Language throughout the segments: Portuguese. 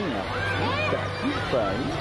pesquinha. Puta que pariu.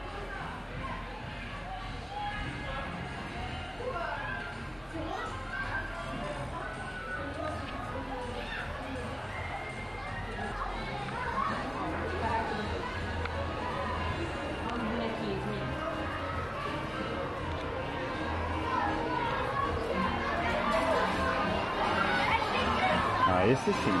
Ah, esse sim.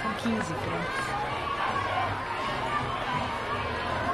São 15 francos.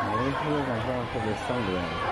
Agora eu vou comprar uma coleção grande.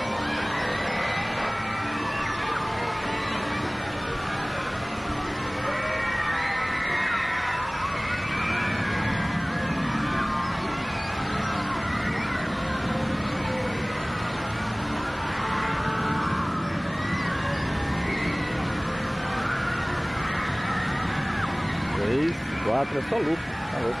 Quatro, é só lucro, tá louco.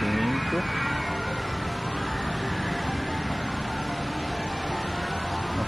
Cinco.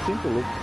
Cinco lucros.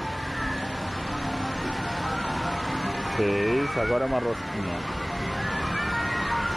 Seis, agora é uma rosquinha.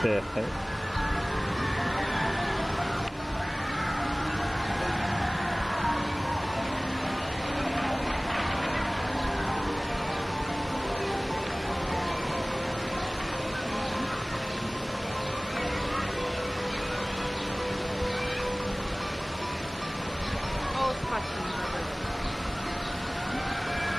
Sete.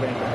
program.